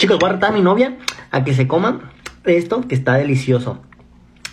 Chicos, voy a retar a mi novia a que se coma esto que está delicioso.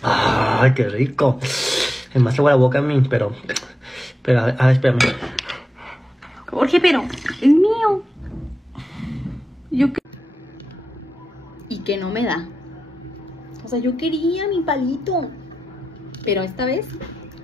Ay, qué rico. Es más agua la boca a mí, pero. Pero, a ver, espérame. Jorge, pero es mío. Yo que... Y que no me da. O sea, yo quería mi palito. Pero esta vez,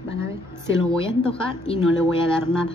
van a ver, se lo voy a antojar y no le voy a dar nada.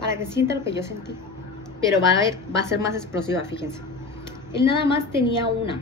Para que sienta lo que yo sentí. Pero van a ver, va a ser más explosiva, fíjense. Él nada más tenía una.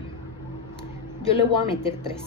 Yo le voy a meter tres.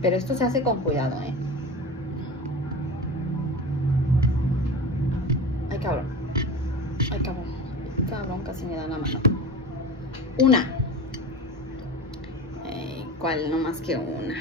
Pero esto se hace con cuidado, ¿eh? Ay, cabrón. Ay, cabrón. Cabrón, casi me da la mano. Una. ¿Cuál? No más que una.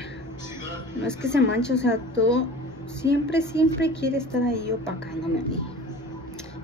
No es que se manche, o sea, tú siempre, siempre quiere estar ahí opacándome a mí.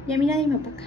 Y a mí nadie me opaca.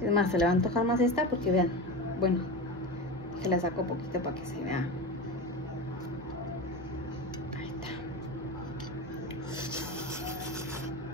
Es más, se le va a antojar más esta porque vean. Bueno, se la saco poquito para que se vea. Ahí está.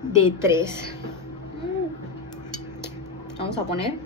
De tres. Vamos a poner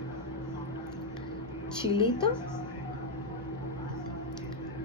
chilito.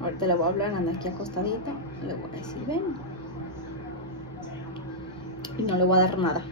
Ahorita le voy a hablar, anda aquí acostadita. Le voy a decir, ven. Y no le voy a dar nada.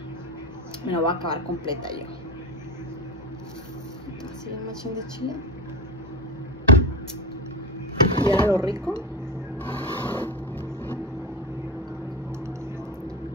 Me lo voy a acabar completa yo. Así un machín de chile. Y ahora lo rico.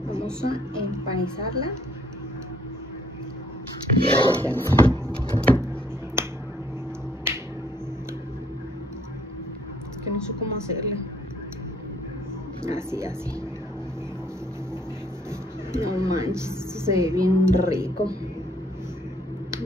Vamos a empanizarla. Es que no sé cómo hacerle. Así, así. No manches, esto se ve bien rico.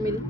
Miren,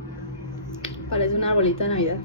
parece una arbolita de Navidad.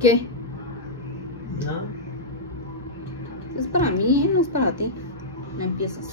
¿Qué? No, Es para mí, no es para ti. No empiezas.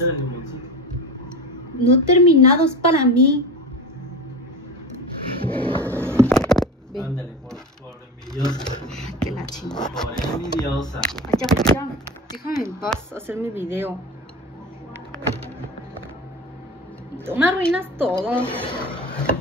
No he terminado, es para mí. Ándale, por, por envidiosa. Ay, que la chingada. Por envidiosa. Ay, ya, en paz hacer mi video. Tú me arruinas todo.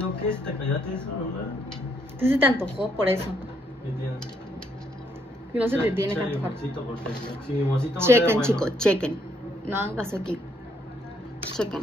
¿Yo qué? ¿Te callaste eso, verdad? Tú se te antojó por eso. ¿Me entiendes? Y no se te tiene que antojar. no Chequen, bueno. chicos, chequen. No hagan caso aquí. Chequen.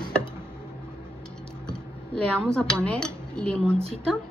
Le vamos a poner limoncito.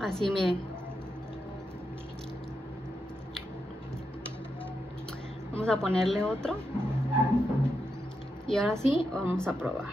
Así, miren. Vamos a ponerle otro. Y ahora sí, vamos a probar.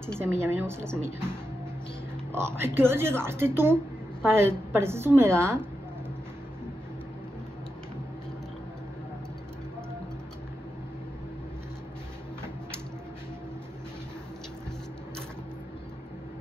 Sin semilla, a mí me gusta la semilla. Ay, ¿qué llegaste tú? Pare- Pareces humedad.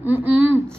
嗯嗯